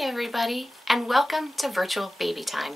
Everybody and welcome to Virtual Baby Time.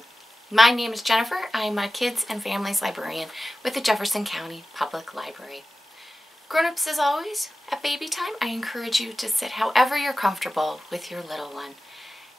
My name is Jennifer. I'm a Kids and Families Librarian with the Jefferson County Public Library. Grown-ups, as always, at baby time, I encourage you to sit however you're comfortable with your little one.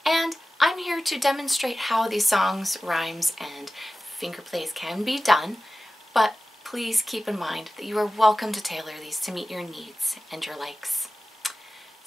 And I'm here to demonstrate how these songs, rhymes, and finger plays can be done, but please keep in mind that you are welcome to tailor these to meet your needs and your likes.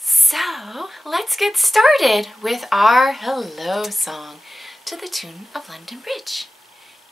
So let's get started with our hello song to the tune of London Bridge.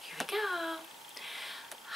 Here we go.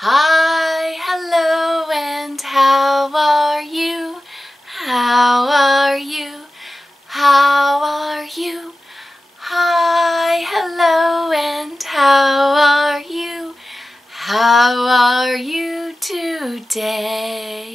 Hi, hello, and how are you? How are you? How are you? Hi, hello, and how are you? How are you today?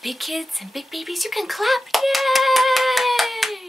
Big kids and big babies, you can clap. Yay!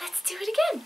Let's do it again.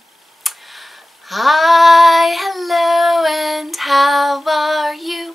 Hi, hello, and how are you?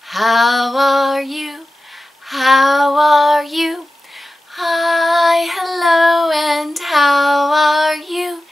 How are you? How are you? Hi, hello, and how are you?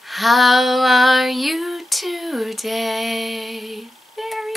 How are you today? Very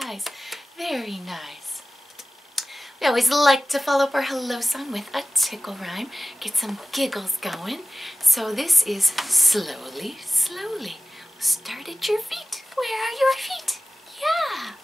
nice. Very nice. We always like to follow up our hello song with a tickle rhyme, get some giggles going. So this is slowly, slowly. start at your feet. Where are your feet? Yeah.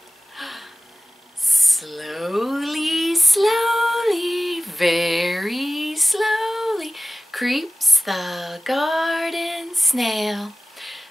Slowly, slowly, very slowly creeps the garden snail.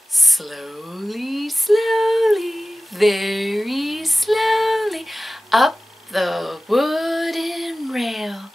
Slowly, slowly, very slowly up the wooden rail.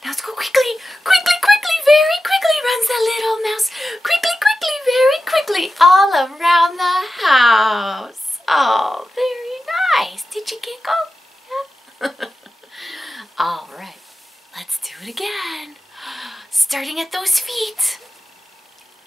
Now let's go quickly, quickly, quickly, very quickly runs the little mouse. Quickly, quickly, quickly all around the house. Oh, very nice. Did you giggle? Yeah. all right, let's do it again. Starting at those feet.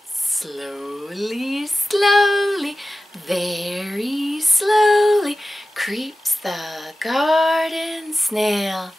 Slowly, slowly, very slowly creeps the garden snail.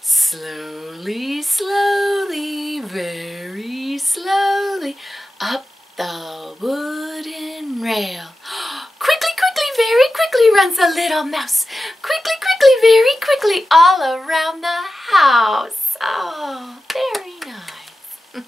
Slowly, slowly, very slowly, up the wooden rail. quickly, quickly, very quickly runs the little mouse. Quickly, quickly, very quickly, all around the house. Oh, very nice.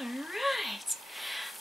all right.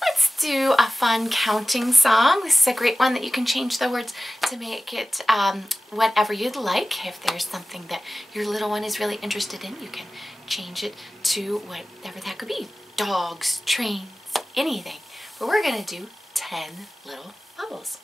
Let's do a fun counting song. This is a great one that you can change the words to make it um, whatever you'd like. If there's something that your little one is really interested in, you can change it to whatever that could be. Dogs, trains, anything. But we're to do 10 little bubbles.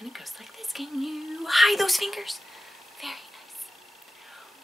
And it goes like this. Can you hide those fingers? Very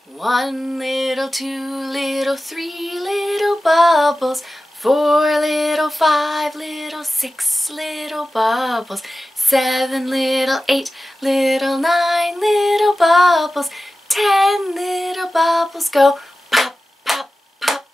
nice. One little, two little, three little bubbles. Four little, five little, six little bubbles. Seven little, eight little, nine little bubbles. Ten little bubbles go pop, pop, pop.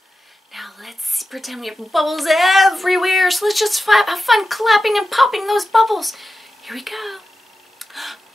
Now let's pretend we have bubbles everywhere. So let's just have fun clapping and popping those bubbles. Here we go.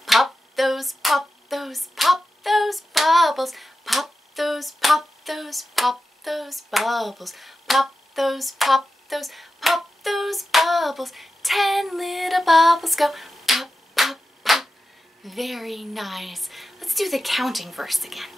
Pop those, pop those, pop those bubbles. Pop those, pop those, pop those bubbles. Pop those, pop those, pop those bubbles. Ten little bubbles go pop, pop, pop. Very nice. Let's do the counting verse again.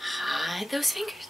Hide those fingers.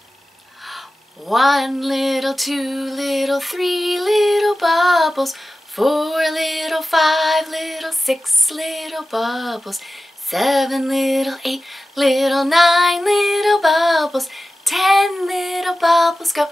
One little, two little, three little bubbles. Four little, five little, six little bubbles. Seven little, eight little, nine little bubbles. Ten little bubbles go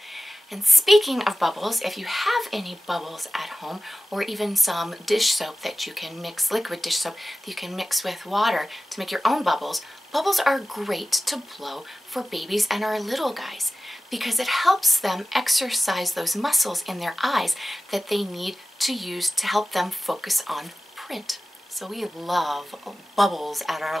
And speaking of bubbles, if you have any bubbles at home or even some dish soap that you can mix, liquid dish soap that you can mix with water to make your own bubbles, bubbles are great to blow for babies and our little guys because it helps them exercise those muscles in their eyes that they need to use to help them focus on print. So we love bubbles at our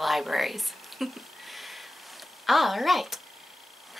libraries. All right,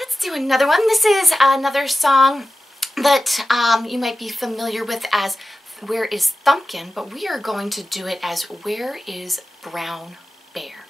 Let's do another one. This is another song that um, you might be familiar with as Where is Thumbkin, but we are going to do it as Where is Brown Bear.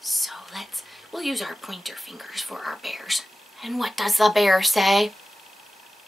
So let's, we'll use our pointer fingers for our bears. And what does the bear say?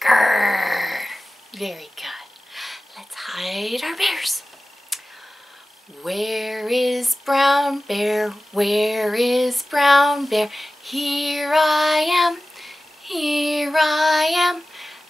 Grrr. Very good. Let's hide our bears. Where is Brown Bear? Where is Brown Bear? Here I am, here I am.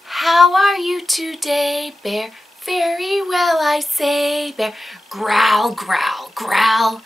How are you today, Bear? Very well, I say, Bear. Growl, growl, growl,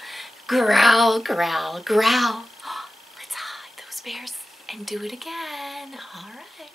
growl, growl, growl. Let's hide those bears and do it again. All right.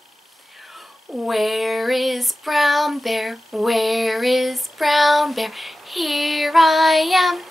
Where is Brown Bear? Where is Brown Bear? Here I am,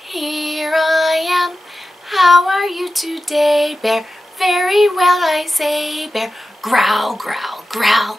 here I am. How are you today, Bear? Very well, I say, Bear. Growl, growl, growl,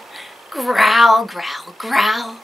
growl, growl, growl.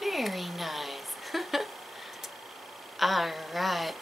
Very nice. All right.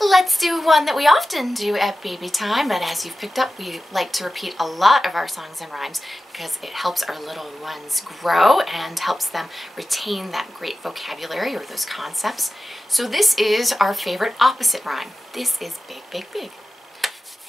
Let's do one that we often do at baby time, but as you've picked up, we like to repeat a lot of our songs and rhymes because it helps our little ones grow and helps them retain that great vocabulary or those concepts. So this is our favorite opposite rhyme. This is big, big, big.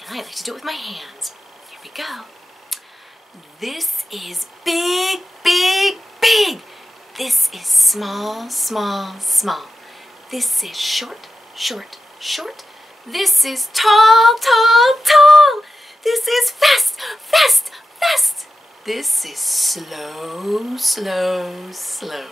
And I like to do it with my hands. Here we go. This is big, big, big. This is small, small, small. This is short, short, short. This is tall, tall, tall. This is fast, fast, fast. This is slow, slow, slow.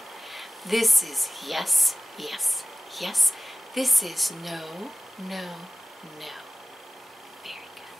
This is yes, yes, yes. This is no, no, no. Very good.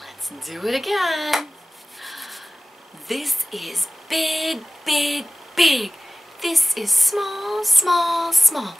Let's do it again. This is big, big, big. This is small, small, small.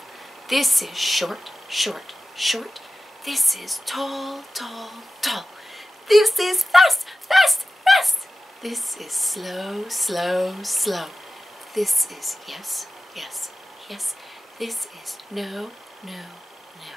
This is short, short, short. This is tall, tall, tall. This is fast, fast, fast. This is slow, slow, slow. This is yes, yes, yes. This is no, no, no.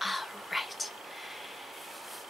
All right.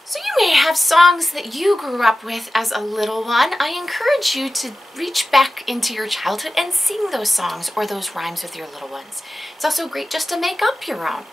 So you may have songs that you grew up with as a little one. I encourage you to reach back into your childhood and sing those songs or those rhymes with your little ones. It's also great just to make up your own.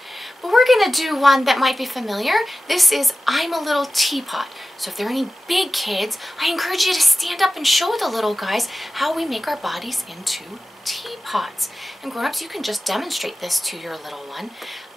But we're going to do one that might be familiar. This is I'm a Little Teapot. So if there are any big kids, I encourage you to stand up and show the little guys how we make our bodies into teapots. And grown-ups, you can just demonstrate this to your little one,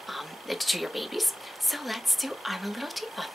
um, to your babies. So let's do I'm a Little Teapot.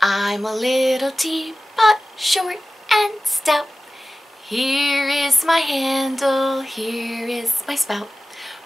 I'm a little teapot, short and stout. Here is my handle, here is my spout.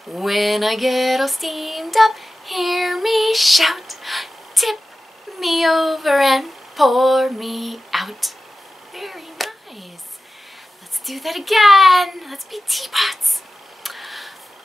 When I get all steamed up, hear me shout. Tip me over and pour me out. Very nice. Let's do that again. Let's be teapots.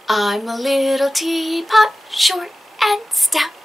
I'm a little teapot, short and stout.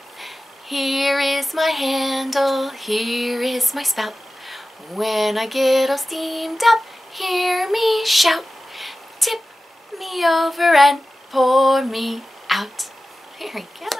Here is my handle, here is my spout. When I get all steamed up, hear me shout. Tip me over and pour me out. Very good.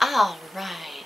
All right.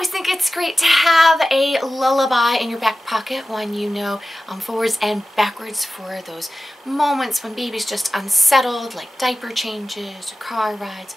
Always think it's great to have a lullaby in your back pocket, one you know um, forwards and backwards for those moments when baby's just unsettled, like diaper changes car rides,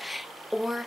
or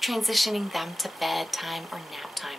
transitioning them to bedtime or nap time.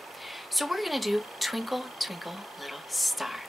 So we're going to do Twinkle, Twinkle, Little Star.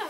Go.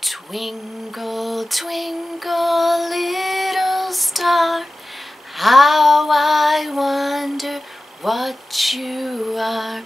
Twinkle, twinkle, little what you are.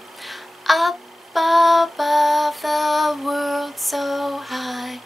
Up above the world so high,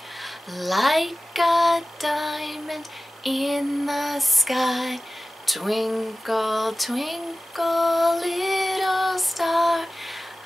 like a diamond in the sky. Twinkle, twinkle, little star,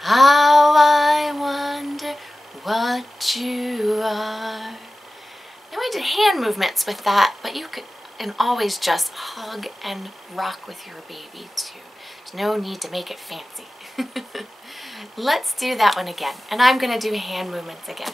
how I wonder what you are. Now I did hand movements with that, but you could and always just hug and rock with your baby too. No need to make it fancy. Let's do that one again. And I'm going to do hand movements again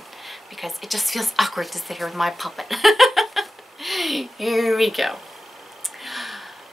because it just feels awkward to sit here with my puppet. here we go.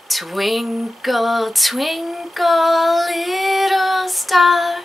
Twinkle, twinkle, little star,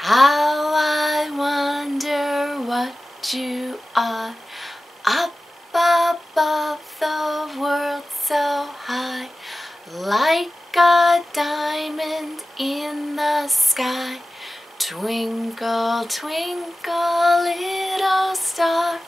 how I wonder what you are. Up above the world so high, like a diamond in the sky. Twinkle, twinkle, little star,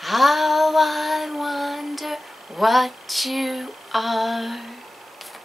how I wonder what you are.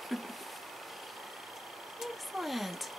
Excellent.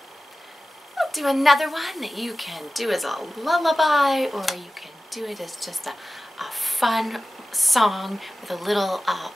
I'll do another one that you can do as a lullaby or you can do it as just a, a fun song with a little, uh,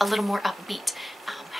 a little more upbeat,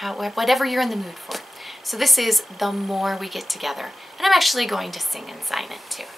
how, whatever you're in the mood for. So this is The More We Get Together. And I'm actually going to sing and sign it too.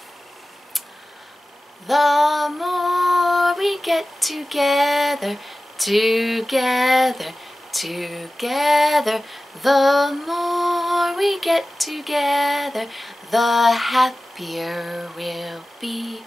The more we get together, together, together, the more we get together, the happier we'll be.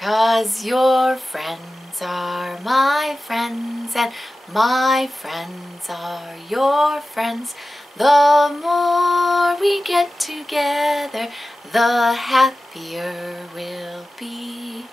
Cause your friends are my friends and my friends are your friends. The more we get together, the happier we'll be.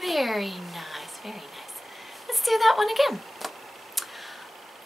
Very nice, very nice. Let's do that one again.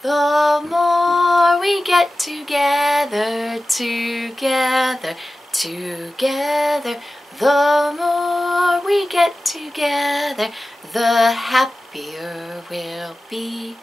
The more we get together, together, together, the more we get together, the happier we'll be.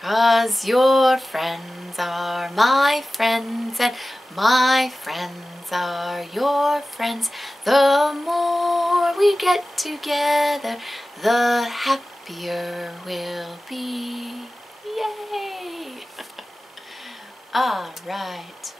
Cause your friends are my friends and my friends are your friends. The more we get together, the happier we'll be. Yay! All right.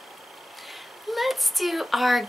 Let's do our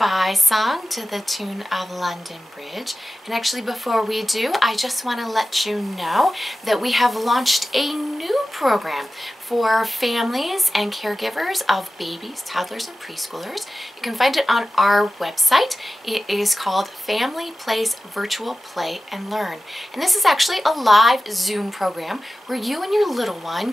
goodbye song to the tune of London Bridge. And actually before we do, I just want to let you know that we have launched a new program for families and caregivers of babies, toddlers, and preschoolers. You can find it on our website. It is called Family Place Virtual Play and Learn. And this is actually a live Zoom program where you and your little one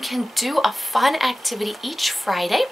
can do a fun activity each Friday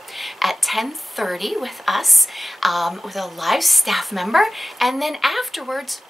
at 10.30 with us, um, with a live staff member. And then afterwards,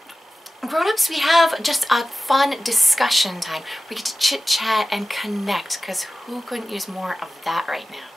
Grown-ups, we have just a fun discussion time. We get to chit-chat and connect because who couldn't use more of that right now?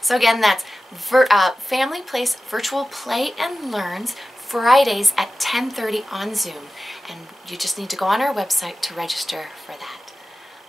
So again, that's uh, Family Place Virtual Play and Learns Fridays at 10.30 on Zoom. And you just need to go on our website to register for that.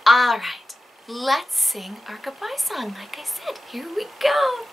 All right, let's sing our goodbye song. Like I said, here we go.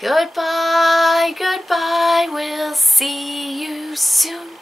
Goodbye, goodbye, we'll see you soon.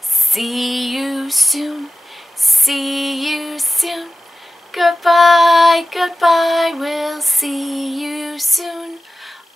See you soon, see you soon. Goodbye, goodbye, we'll see you soon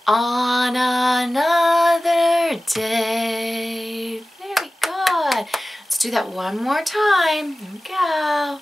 on another day. Very good. Let's do that one more time. Here we go.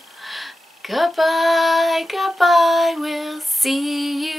Goodbye, goodbye, we'll see you.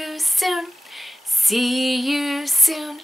See you soon,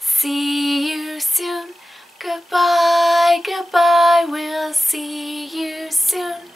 see you soon. Goodbye, goodbye, we'll see you soon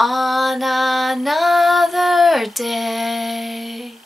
on another day.